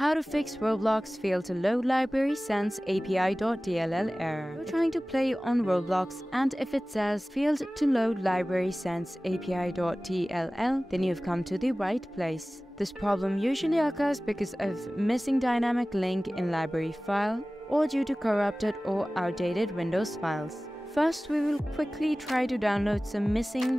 How to fix Roblox fail to load library SensApi.dll error. You're trying to play on Roblox and if it says failed to load library SensApi.dll, then you've come to the right place. This problem usually occurs because of missing dynamic link in library file or due to corrupted or outdated Windows files. First, we will quickly try to download some missing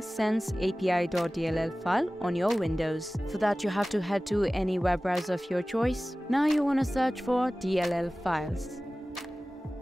SensApi.dll file on your Windows. For that, you have to head to any web browser of your choice. Now you want to search for DLL files.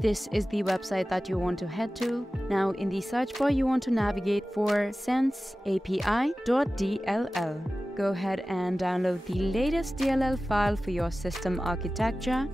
This is the website that you want to head to. Now in the search bar, you want to navigate for sense API.dll. Go ahead and download the latest DLL file for your system architecture.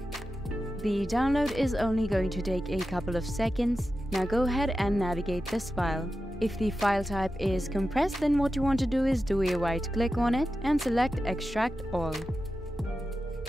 The download is only going to take a couple of seconds. Now go ahead and navigate this file. If the file type is compressed, then what you want to do is do a right click on it and select extract all.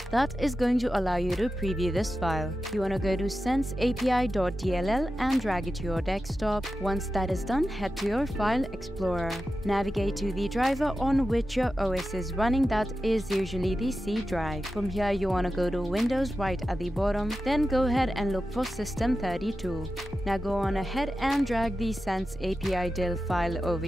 That is going to allow you to preview this file. You want to go to SensApi.dll and drag it to your desktop. Once that is done, head to your file explorer. Navigate to the driver on which your OS is running that is usually the C drive. From here you want to go to Windows right at the bottom, then go ahead and look for System32. Now go on ahead and drag the SensApi DLL file over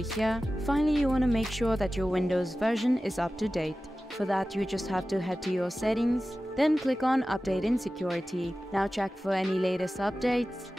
here. Finally you want to make sure that your Windows version is up to date. For that, you just have to head to your settings, then click on Update & Security. Now check for any latest updates.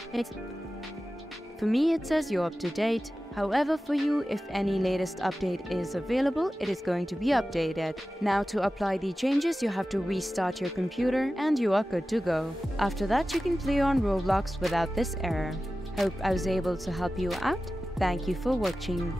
For me, it says you're up to date. However, for you, if any latest update is available, it is going to be updated. Now to apply the changes, you have to restart your computer and you are good to go. After that, you can play on Roblox without this error. Hope I was able to help you out. Thank you for watching.